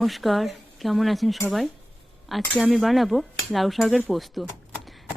নমস্কার, কেমন আছেন সবাই? আজকে আমি বানাবো লাউ শাকের পোস্ত।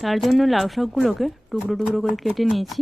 তার জন্য লাউ শাকগুলোকে টুকরো টুকরো করে কেটে নিয়েছি,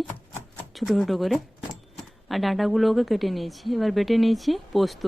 ছোটো ছোটো করে। আর ডাঁটাগুলোকে কেটে নিয়েছি। এবার বেটে নিয়েছি পোস্ত।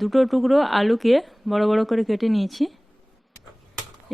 দুটো টুকরো আলুকে বড় বড় করে কেটে নিয়েছি।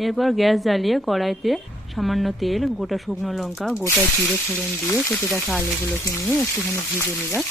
এরপর গ্যাস জ্বালিয়ে কড়াইতে সামান্য তেল, গোটা শুকনো লঙ্কা, গোটা জিরে ফোড়ন দিয়ে কেটে রাখা আলুগুলোকে নিয়ে একটুখানি ভিজে নিলাম।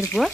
এরপর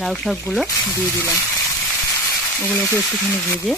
লাউ শাকগুলো দিয়ে দিলাম। ওগুলোকে একটুখানি ভেজে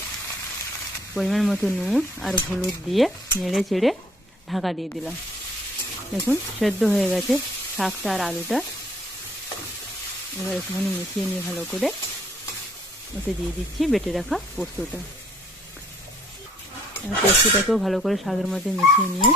পরিমাণ মতো নুন আর হলুদ দিয়ে নেড়ে চেড়ে ঢাকা দিয়ে দিলাম। দেখুন, সেদ্ধ হয়ে গেছে শাকটা আর আলুটা। এবার একটুখানি মিশিয়ে নিয়ে ভালো করে ওতে দিয়ে দিচ্ছি বেটে রাখা পোস্তটা। পোস্তটাকেও ভালো করে শাকের মধ্যে মিশিয়ে নিয়ে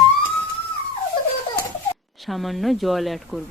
সামান্য জল অ্যাড করব।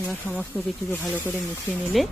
এবার সমস্ত কিছুকে ভালো করে মিশিয়ে নিলে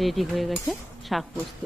রেডি হয়ে গেছে শাক পোস্ত।